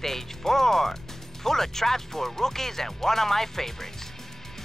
stage four, full of traps for rookies and one of my favorites.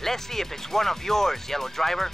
Let's see if it's one of yours, Yellow Driver.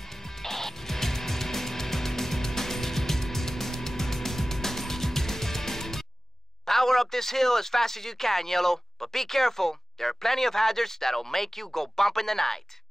Power up this hill as fast as you can, Yellow. But be careful. There are plenty of hazards that'll make you go bump in the night.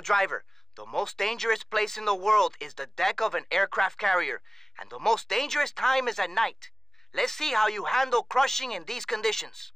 Driver, the most dangerous place in the world is the deck of an aircraft carrier, and the most dangerous time is at night. Let's see how you handle crushing in these conditions.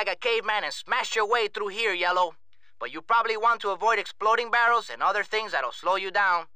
Like a caveman and smash your way through here, Yellow. But you probably want to avoid exploding barrels and other things that'll slow you down.